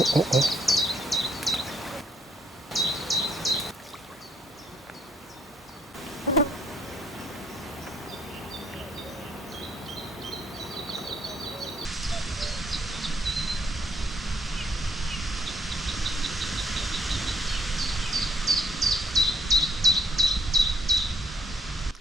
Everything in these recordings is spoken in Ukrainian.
О-о-о.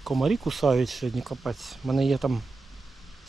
Комарі кусають сьогодні капець. У мене є там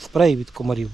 спрей від комарів.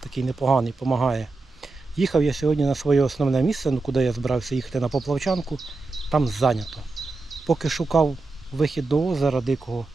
Такий непоганий, допомагає. Їхав я сьогодні на своє основне місце, ну куди я збирався їхати на поплавчанку, там зайнято. Поки шукав вихід до озера дикого,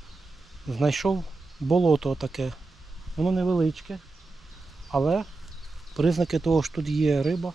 знайшов болото таке. Воно невеличке, але признаки того, що тут є риба.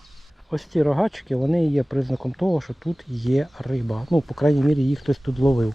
Ось ці рогачки, вони є признаком того, що тут є риба. Ну, по крайній мірі, їх хтось тут ловив.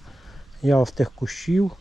Я з тих кущів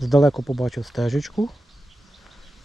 здалеку побачив стежечку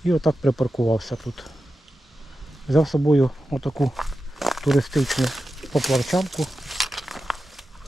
і отак припаркувався тут. Взяв з собою отаку туристичну поплавчанку.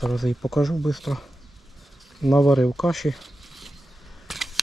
Зараз її покажу швидко. Наварив каші.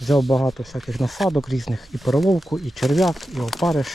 Взяв багато всяких насадок різних, і переловку, і черв'як, і опариш.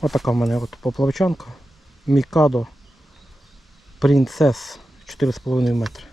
Отака в мене от поплавчанка. Мікадо Принцес 4,5 метри.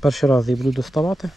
Перший раз її буду доставати.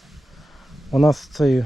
У нас цей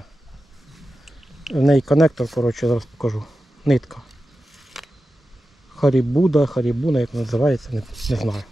в неї коннектор, коротше, зараз покажу. Нитка. Харібуда, Харібуна, як називається, не, не знаю.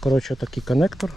Коротше, такий коннектор.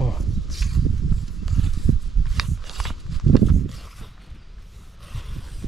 О.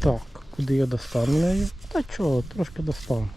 Так, куди я достану неї? Та чого, трошки достану.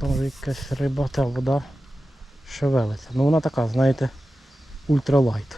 Там вже якась риба, та вода шевелиться. Ну вона така, знаєте, ультралайт.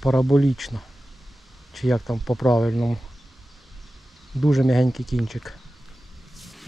Параболічна. Чи як там по правильному. Дуже м'ягенький кінчик.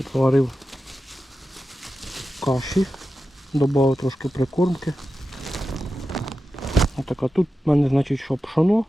Відварив каші, додав трошки прикормки. Отака тут в мене значить що пшоно,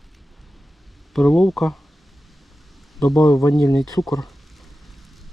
перловка, додав ванільний цукор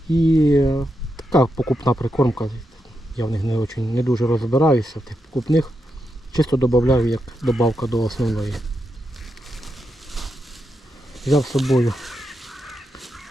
і така покупна прикормка. Я в них не, очень, не дуже розбираюся в тих покупних. Чисто додаю як добавка до основної. Взяв з собою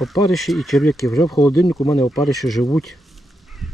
опариші і черв'яки. Вже в холодильнику у мене опариші живуть,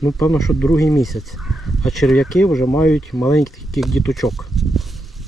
ну, певно, що другий місяць. А черв'яки вже мають маленьких таких діточок.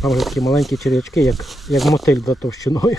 Там вже такі маленькі черв'ячки, як, як мотиль за товщиною.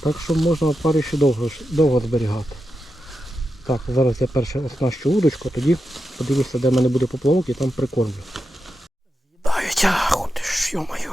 Так що можна опариші довго, довго зберігати. Так, зараз я перше оснащу удочку, тоді подивлюся, де в мене буде поплавок і там прикормлю. З'їдають, ти ж, йо-моє.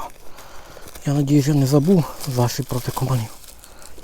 Я надіюсь, я не забув засіб проти комарів.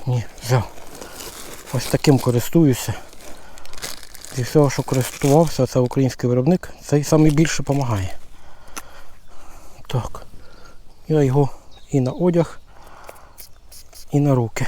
Ні, взяв. Ось таким користуюся. І всього, що користувався, це український виробник, цей найбільше допомагає. Так. Я його і на одяг, і на руки.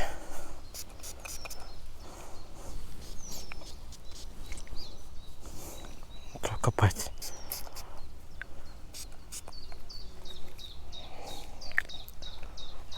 Так, капець.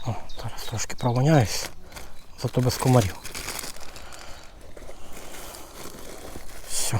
О, зараз трошки провоняюсь, зато без комарів. Все.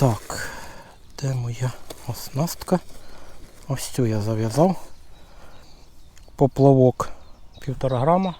Так, де моя оснастка? Ось цю я зав'язав. Поплавок півтора грама.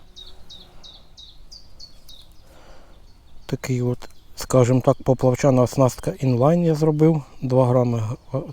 Такий от, скажімо так, поплавчана оснастка інлайн я зробив. 2 грами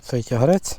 цей тягрець.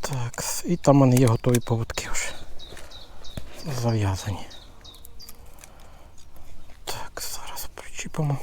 Так, і там в мене є готові поводки вже. Зав'язані. Так, зараз причіпимо.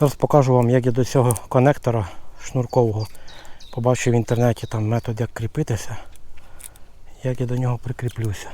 Зараз покажу вам, як я до цього конектора шнуркового побачив в інтернеті там метод, як кріпитися, як я до нього прикріплюся.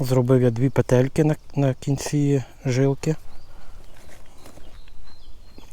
Зробив я дві петельки на, на кінці жилки.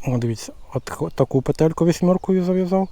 О, дивіться, от, таку петельку вісьмеркою зав'язав,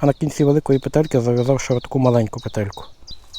а на кінці великої петельки зав'язав ще таку маленьку петельку.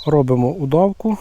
Робимо удавку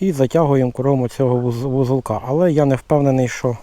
і затягуємо корму цього вуз- вузолка. Але я не впевнений, що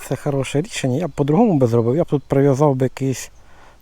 це хороше рішення. Я б по-другому би зробив. Я б тут прив'язав би якийсь,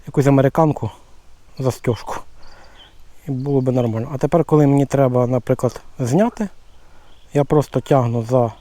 якусь американку застежку. І було б нормально. А тепер, коли мені треба, наприклад, зняти, я просто тягну за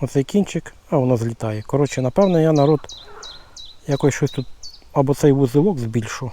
оцей кінчик, а воно злітає. Коротше, напевно, я народ якось щось тут або цей вузелок збільшу.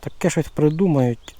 Таке щось придумають.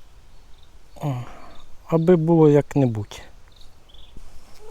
Аби було як-небудь.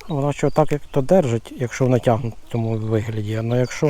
Вона що так як то держить, якщо в натягнутому вигляді, але якщо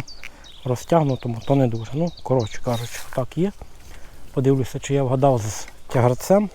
в розтягнутому, то не дуже. Ну, коротше кажучи, так є. Подивлюся, чи я вгадав з тягарцем.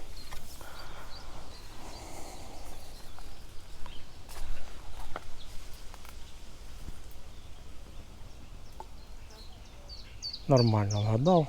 Нормально вгадав.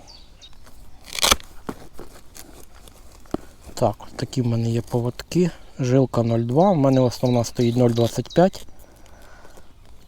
Так, такі в мене є поводки. Жилка 02, в мене основна стоїть 0,25.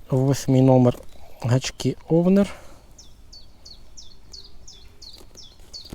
Восьмий номер гачки Овнер.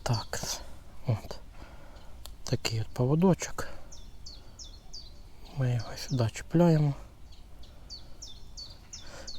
Так, от. Такий от поводочок. Ми його сюди чіпляємо.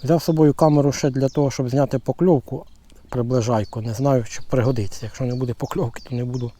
Взяв з собою камеру ще для того, щоб зняти покльовку приближайку. Не знаю, чи пригодиться. Якщо не буде покльовки, то не буду,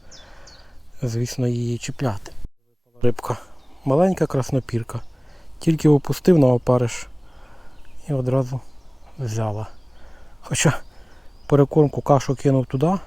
звісно, її чіпляти. Рибка. Маленька краснопірка. Тільки опустив на опариш і одразу взяла. Хоча перекормку кашу кинув туди,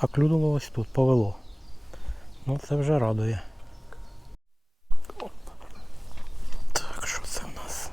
а клюнуло ось тут, повело. Ну це вже радує. Так, що це в нас?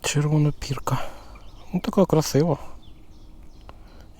Червонопірка. Ну така красива.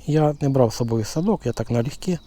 Я не брав з собою садок, я так налегке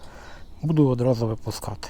буду одразу випускати.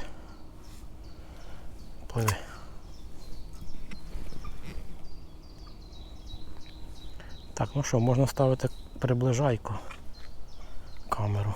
Пливи. Так, ну що, можна ставити приближайку камеру.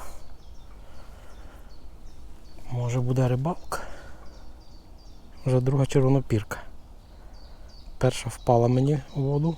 Може буде рибалка. Вже друга червонопірка. Перша впала мені у воду.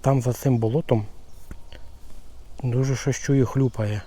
Там за цим болотом дуже щось чую хлюпає.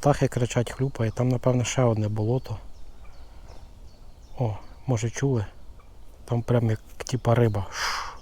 Птахи кричать хлюпає, там напевно ще одне болото. О, може чули? Там прям як типа риба. Ш.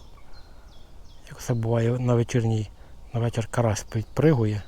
Як це буває на вечірній, на вечір карась підпригує.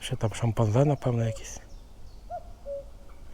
Ще там шампанзе, напевно, якісь.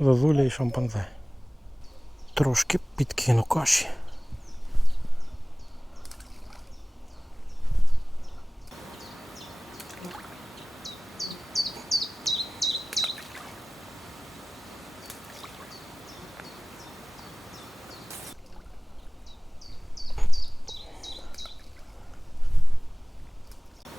Зозуля і шампанзе. Трошки підкину каші.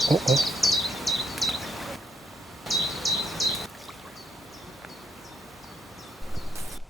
О-о-о.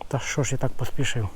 Та що ж я так поспішив?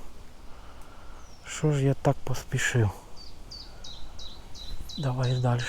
Що ж я так поспішив? Давай далі.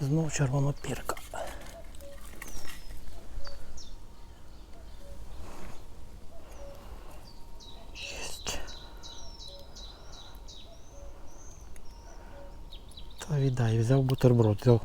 Знов червонопірка. Та віддай, взяв бутерброд, взяв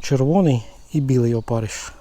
червоний і білий опариш.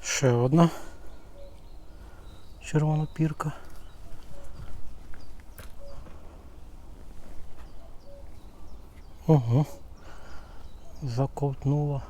Ще одна червона пірка. Ого. Заковтнула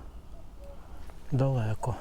далеко.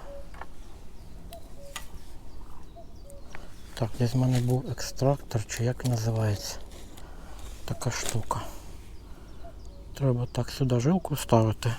Так, десь в мене був екстрактор, чи як називається. Така штука. Треба так сюди жилку ставити.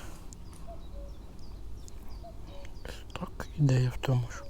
Так, ідея в тому що.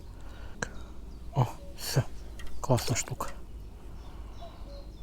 О, все, класна штука.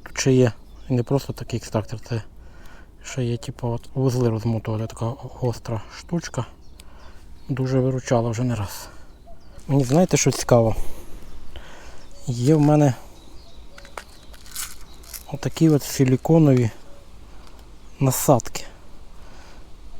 Тут ще є не просто такий екстрактор, це ще є типу от вузли розмотувати, така гостра штучка. Дуже виручала вже не раз. Мені знаєте, що цікаво? Є в мене отакі от силіконові насадки.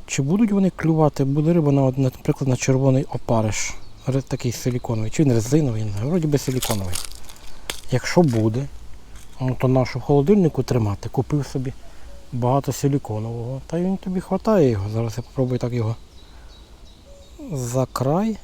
Чи будуть вони клювати, буде риба, на, наприклад, на червоний опариш. Такий силіконовий. Чи він резиновий, вроді би силіконовий. Якщо буде, ну, то нашу в холодильнику тримати. Купив собі багато силіконового. Та й тобі хватає його. Зараз я спробую так його за край.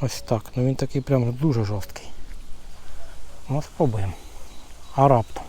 Ось так. Ну він такий прям дуже жорсткий. Ну спробуємо. А раптом.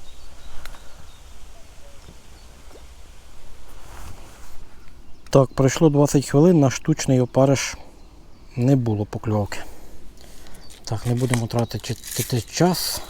Так, пройшло 20 хвилин, на штучний опариш не було покльовки. Так, не будемо тратити час.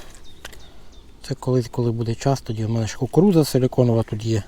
Це колись, коли буде час, тоді в мене ж кукурудза силиконова тут є.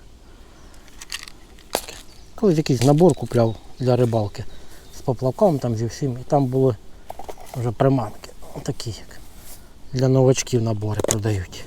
Колись якийсь набор купляв для рибалки з поплавком там зі всім. І там були вже приманки. Такі як для новачків набори продають.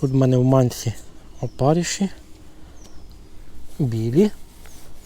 Тут в мене в манці опаріші, білі,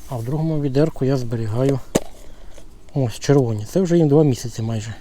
а в другому відерку я зберігаю ось червоні. Це вже їм два місяці майже.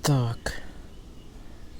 Так.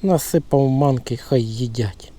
Насипав манки, хай їдять.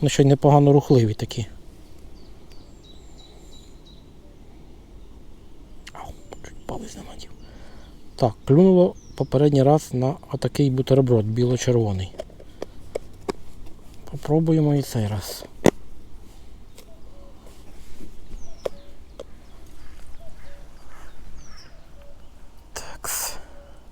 Вони ще й непогано рухливі такі. Ау, чуть палець намадів. Так, клюнуло попередній раз на отакий бутерброд біло-червоний. Попробуємо і цей раз.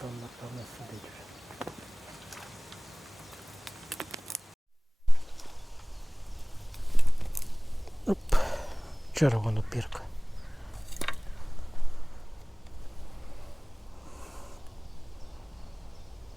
Там, напевно, сидить вже. Оп, червона пірка.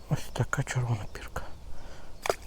Ось така червона пірка.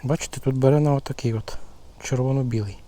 Бачите, тут бере на отакий от червоно-білий.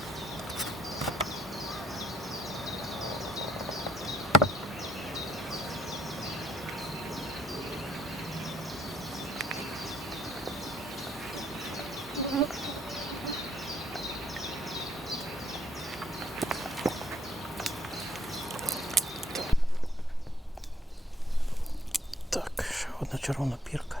Ще одна червона пірка.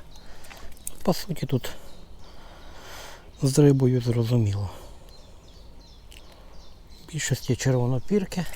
По суті тут з рибою зрозуміло. Більшість є червонопірки.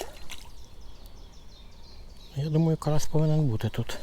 Я думаю, карась повинен бути тут.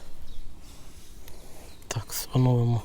Так, встановимо.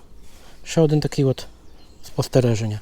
Ще один такий от спостереження.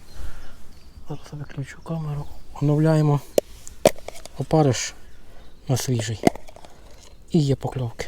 Зараз виключу камеру. Оновляємо опариш на свіжий. І є покльовки.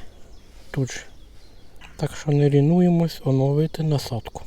Тут же. Так що не лінуємось оновити насадку.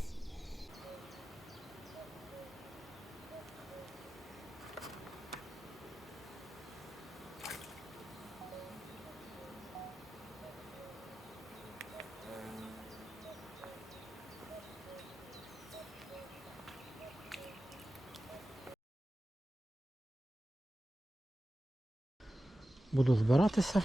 Буду збиратися.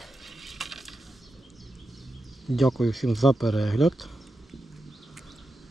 Дякую всім за перегляд.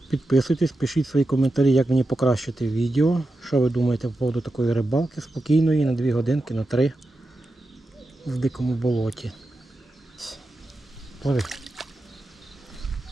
Підписуйтесь, пишіть свої коментарі, як мені покращити відео. Що ви думаєте по поводу такої рибалки спокійної на 2 годинки, на 3 в дикому болоті. Пливи.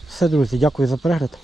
Все, друзі, дякую за перегляд.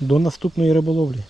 До наступної риболовлі.